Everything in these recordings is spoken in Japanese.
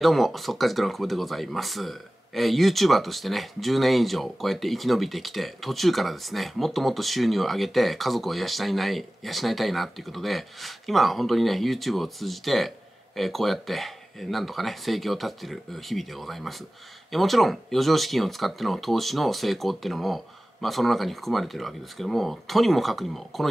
どうも、速稼塾の久保でございます。えー、YouTuber としてね、10年以上こうやって生き延びてきて、途中からですね、もっともっと収入を上げて、家族を養いない、養いたいなっていうことで、今本当にね、YouTube を通じて、えーこうやって、えーなんとかね、生計を立ててる日々でございます。えーもちろん、余剰資金を使っての投資の成功っていうのも、まあその中に含まれてるわけですけども、とにもかくにも、この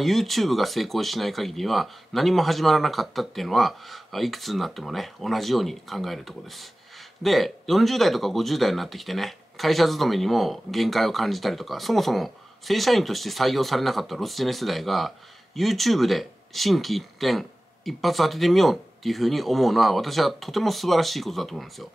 YouTube が成功しない限りは何も始まらなかったっていうのは、いくつになってもね、同じように考えるところです。で、40代とか50代になってきてね、会社勤めにも限界を感じたりとか、そもそも正社員として採用されなかったロスジェネ世代が、YouTube で新規一点、一発当ててみようっていうふうに思うのは、私はとても素晴らしいことだと思うんですよ。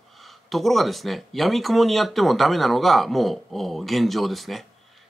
ところがですね、闇雲にやってもダメなのがもう現状ですね。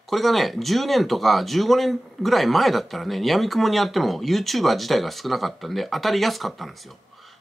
これがね、10年とか15年ぐらい前だったらね、闇雲にやっても YouTuber 自体が少なかったんで当たりやすかったんですよ。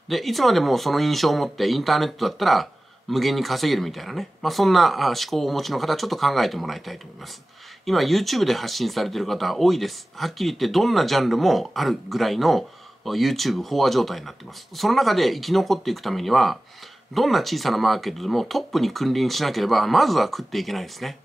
で、いつまでもその印象を持ってインターネットだったら無限に稼げるみたいなね。まあそんな思考をお持ちの方、ちょっと考えてもらいたいと思います。今 YouTube で発信されてる方多いです。はっきり言ってどんなジャンルもあるぐらいの YouTube 飽和状態になってます。その中で生き残っていくためには、どんな小さなマーケットでもトップに君臨しなければ、まずは食っていけないですね。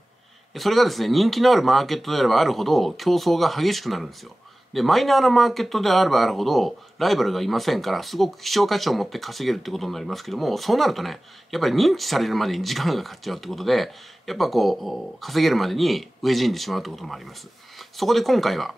それがですね、人気のあるマーケットであればあるほど競争が激しくなるんですよ。で、マイナーなマーケットであればあるほど、ライバルがいませんから、すごく希少価値を持って稼げるってことになりますけども、そうなるとね、やっぱり認知されるまでに時間がかかっちゃうってことで、やっぱこう、稼げるまでに飢え死んでしまうってこともあります。そこで今回は、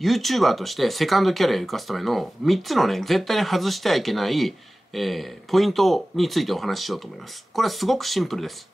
YouTuber としてセカンドキャリアを生かすための3つのね、絶対に外してはいけない、えーポイントについてお話ししようと思います。これはすごくシンプルです。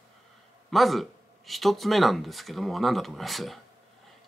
まず、一つ目なんですけども、何だと思います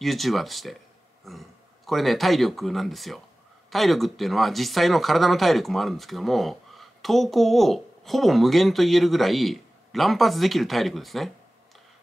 ?YouTuber として。うん。これね、体力なんですよ。体力っていうのは実際の体の体力もあるんですけども、投稿をほぼ無限と言えるぐらい乱発できる体力ですね。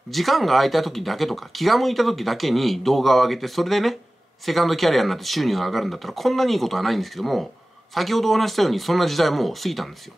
時間が空いた時だけとか、気が向いた時だけに動画を上げて、それでね、セカンドキャリアになって収入が上がるんだったら、こんなにいいことはないんですけども、先ほどお話したように、そんな時代もう過ぎたんですよ。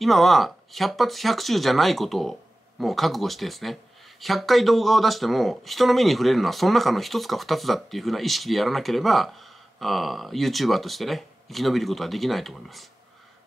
今は、100発100中じゃないことを、もう覚悟してですね、100回動画を出しても、人の目に触れるのはその中の1つか2つだっていう風な意識でやらなければ、あー YouTuber としてね、生き延びることはできないと思います。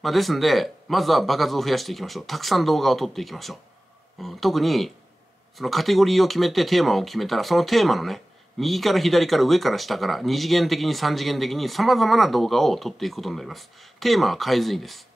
まあ、ですんで、まずは場数を増やしていきましょう。たくさん動画を撮っていきましょう。うん、特に、そのカテゴリーを決めてテーマを決めたら、そのテーマのね、右から左から上から下から二次元的に三次元的に様々な動画を撮っていくことになります。テーマは変えずにです。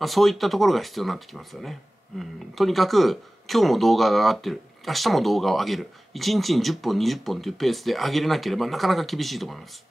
まあ、そういったところが必要になってきますよね。うん、とにかく、今日も動画が上がってる。明日も動画を上げる。1日に10本、20本というペースで上げれなければなかなか厳しいと思います。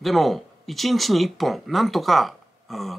でも、1日に1本、なんとか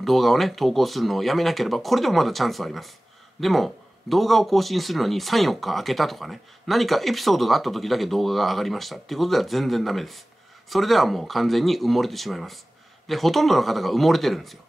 動画をね、投稿するのをやめなければ、これでもまだチャンスはあります。でも、動画を更新するのに3、4日空けたとかね、何かエピソードがあった時だけ動画が上がりましたっていうことでは全然ダメです。それではもう完全に埋もれてしまいます。で、ほとんどの方が埋もれてるんですよ。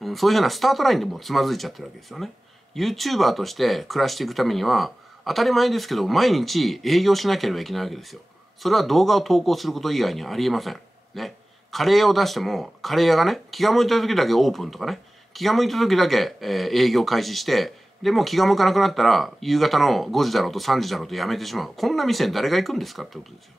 うん、そういうふうなスタートラインでもうつまずいちゃってるわけですよね。YouTuber として暮らしていくためには、当たり前ですけど、毎日営業しなければいけないわけですよ。それは動画を投稿すること以外にありえません。ね。カレー屋を出しても、カレー屋がね、気が向いた時だけオープンとかね、気が向いた時だけ、えー営業開始して、で、も気が向かなくなったら、夕方の5時だろうと3時だろうとやめてしまう。こんな店に誰が行くんですかってことですよ。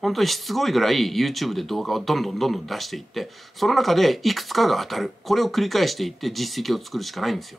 本当にしつこいぐらい YouTube で動画をどんどんどんどん出していって、その中でいくつかが当たる。これを繰り返していって実績を作るしかないんですよ。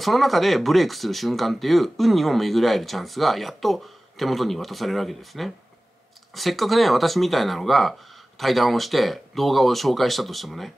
その中でブレイクする瞬間っていう運にも巡り合えるチャンスがやっと手元に渡されるわけですね。せっかくね、私みたいなのが対談をして動画を紹介したとしてもね。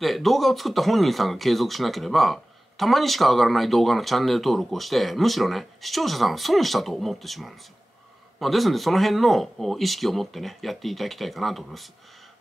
で、動画を作った本人さんが継続しなければ、たまにしか上がらない動画のチャンネル登録をして、むしろね、視聴者さんは損したと思ってしまうんですよ。まあ、ですので、その辺の意識を持ってね、やっていただきたいかなと思います。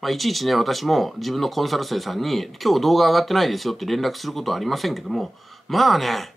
まあ、いちいちね、私も自分のコンサル生さんに、今日動画上がってないですよって連絡することはありませんけども、まあね、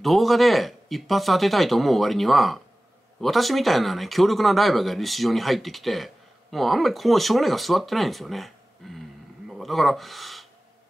動画で一発当てたいと思う割には、私みたいなね、強力なライバルがいる市場に入ってきて、もうあんまりこう、少年が座ってないんですよね。うん。だから、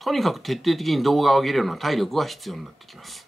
とにかく徹底的に動画を上げるような体力が必要になってきます。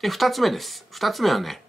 で、二つ目です。二つ目はね、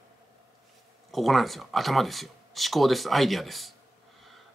ここなんですよ。頭ですよ。思考です。アイディアです。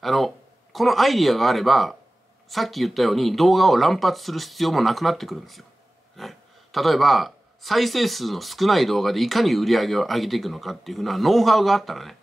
あの、このアイディアがあれば、さっき言ったように動画を乱発する必要もなくなってくるんですよ。例えば、再生数の少ない動画でいかに売り上げを上げていくのかっていうふうなノウハウがあったらね、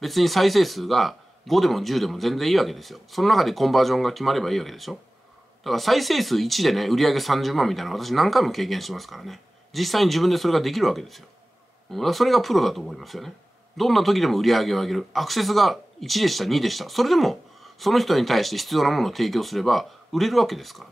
別に再生数が5でも10でも全然いいわけですよ。その中でコンバージョンが決まればいいわけでしょ。だから再生数1でね、売り上げ30万みたいな私何回も経験しますからね。実際に自分でそれができるわけですよ。それがプロだと思いますよね。どんな時でも売り上げを上げる。アクセスが1でした、2でした。それでも、その人に対して必要なものを提供すれば売れるわけですか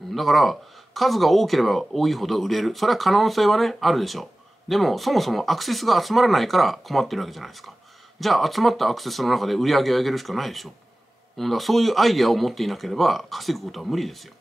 らね。だから、数が多ければ多いほど売れる。それは可能性はね、あるでしょう。でも、そもそもアクセスが集まらないから困ってるわけじゃないですか。じゃあ、集まったアクセスの中で売り上げを上げるしかないでしょ。だからそういうアイデアを持っていなければ稼ぐことは無理ですよ。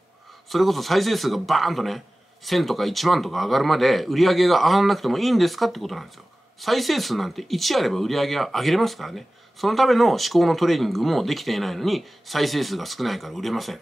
それこそ再生数がバーンとね、1000とか1万とか上がるまで売り上げが上がらなくてもいいんですかってことなんですよ。再生数なんて1あれば売り上げは上げれますからね。そのための思考のトレーニングもできていないのに再生数が少ないから売れません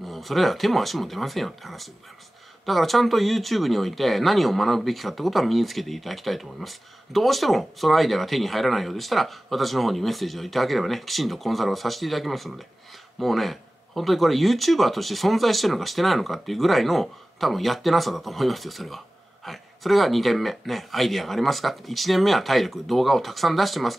もうそれでは手も足も出ませんよって話でございます。だからちゃんと YouTube において何を学ぶべきかってことは身につけていただきたいと思います。どうしてもそのアイデアが手に入らないようでしたら私の方にメッセージをいただければね、きちんとコンサルをさせていただきますので、もうね、本当にこれ YouTuber として存在してるのかしてないのかっていうぐらいの多分やってなさだと思いますよ、それは。はい。それが2点目。ね、アイデアがありますか ?1 年目は体力、動画をたくさん出してます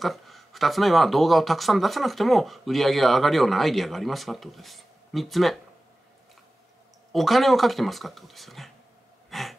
か ?2 つ目は動画をたくさん出さなくても売り上げが上がるようなアイデアがありますか？ってことです。3つ目。お金をかけてますかってことですよね。ね。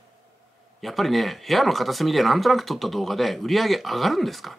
やっぱりね、部屋の片隅でなんとなく撮った動画で売り上げ上がるんですか、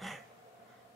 ね、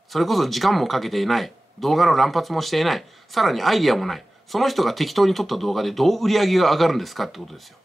それこそ時間もかけていない。動画の乱発もしていない。さらにアイディアもない。その人が適当に撮った動画でどう売り上げが上がるんですかってことですよ。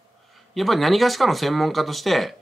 やっぱり何がしかの専門家として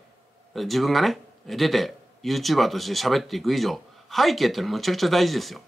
自分がね、出て YouTuber として喋っていく以上、背景ってのはむちゃくちゃ大事ですよ。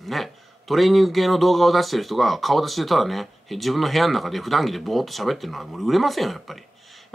ね。トレーニング系の動画を出してる人が顔出しでただね、自分の部屋の中で普段着でボーっと喋ってるのはもう売れませんよ、やっぱり。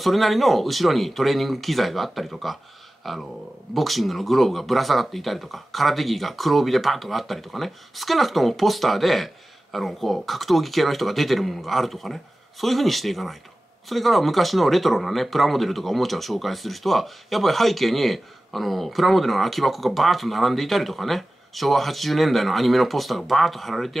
それなりの後ろにトレーニング機材があったりとか、あの、ボクシングのグローブがぶら下がっていたりとか、空手着が黒帯でパンとあったりとかね、少なくともポスターで、あの、こう、格闘技系の人が出てるものがあるとかね、そういう風にしていかないと。それから昔のレトロなね、プラモデルとかおもちゃを紹介する人は、やっぱり背景に、あの、プラモデルの空き箱がバーッと並んでいたりとかね、昭和80年代のアニメのポスターがバーッと貼られて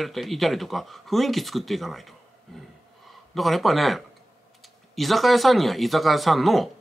いたりとか、雰囲気作っていかないと。うん、だからやっぱね、居酒屋さんには居酒屋さんの、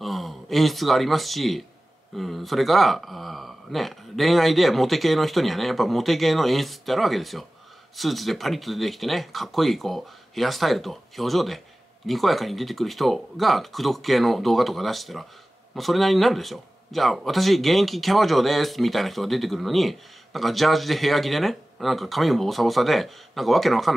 うん、演出がありますし、うん、それから、あね、恋愛でモテ系の人にはね、やっぱモテ系の演出ってあるわけですよ。スーツでパリッと出てきてねかっこいいこうヘアスタイルと表情でにこやかに出てくる人が口説系の動画とか出してたらもうそれなりになるでしょじゃあ私現役キャバ嬢ですみたいな人が出てくるのになんかジャージで部屋着でねなんか髪もボサボサでなんかわけのわかん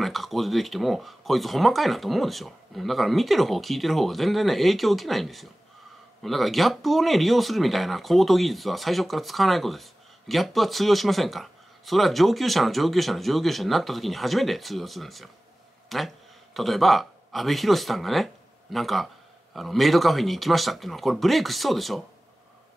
ない格好で出てきてもこいつほんまかいなと思うでしょだから見てる方聞いてる方が全然ね影響を受けないんですよ。だからギャップをね利用するみたいな高等技術は最初から使わないことです。ギャップは通用しませんから。それは上級者の上級者の上級者になった時に初めて通用するんですよ。ね。例えば、阿部寛さんがね、なんか、あの、メイドカフェに行きましたっていうのは、これブレイクしそうでしょ？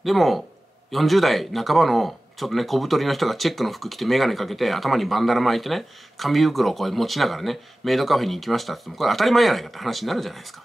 でも、40代半ばの、ちょっとね、小太りの人がチェックの服着て眼鏡かけて、頭にバンダナ巻いてね、紙袋をこう持ちながらね、メイドカフェに行きましたってっても、これ当たり前やないかって話になるじゃないですか。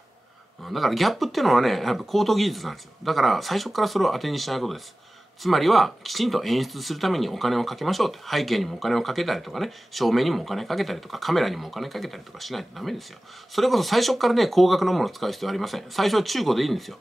だからギャップっていうのはね、やっぱ高等技術なんですよ。だから最初からそれを当てにしないことです。つまりはきちんと演出するためにお金をかけましょうって背景にもお金をかけたりとかね照明にもお金かけたりとかカメラにもお金かけたりとかしないとダメですよそれこそ最初からね高額のものを使う必要ありません最初は中古でいいんですよ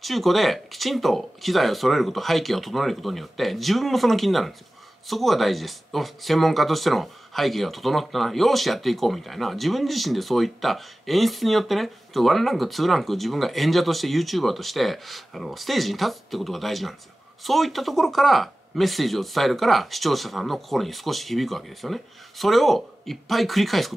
中古できちんと機材を揃えること背景を整えることによって自分もその気になるんですよそこが大事です専門家としての背景が整ったなよしやっていこうみたいな自分自身でそういった演出によってねワンランクツーランク自分が演者として YouTuber としてあのステージに立つってことが大事なんですよそういったところからメッセージを伝えるから視聴者さんの心に少し響くわけですよね。それをいっぱい繰り返すこ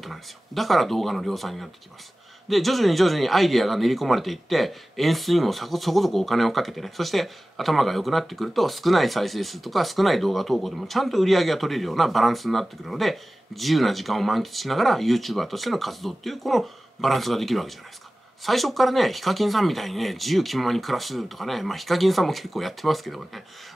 となんですよ。だから動画の量産になってきます。で、徐々に徐々にアイディアが練り込まれていって、演出にもそこそこお金をかけてね、そして頭が良くなってくると少ない再生数とか少ない動画投稿でもちゃんと売り上げが取れるようなバランスになってくるので、自由な時間を満喫しながら YouTuber としての活動っていうこのバランスができるわけじゃないですか。最初からね、ヒカキンさんみたいにね、自由気ままに暮らすとかね、まあヒカキンさんも結構やってますけどね、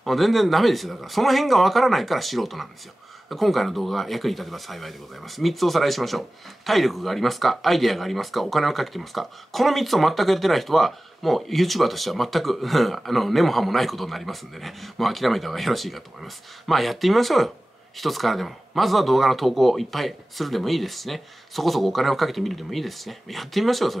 もう全然ダメですよ。だからその辺がわからないから素人なんですよ。今回の動画が役に立てば幸いでございます。3つおさらいしましょう。体力がありますか？アイデアがありますか？お金をかけてますか？この3つを全くやってない人は、もう YouTuber としては全くあの、根も葉もないことになりますんでね、もう諦めた方がよろしいかと思います。まあやってみましょうよ。一つからでも。まずは動画の投稿をいっぱいするでもいいですしね。そこそこお金をかけてみるでもいいですしね。やってみましょう、そ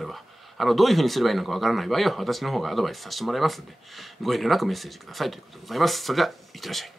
れは。あの、どういうふうにすればいいのかわからない場合は、私の方がアドバイスさせてもらいますんで、ご遠慮なくメッセージくださいということでございます。それでは、いってらっしゃい。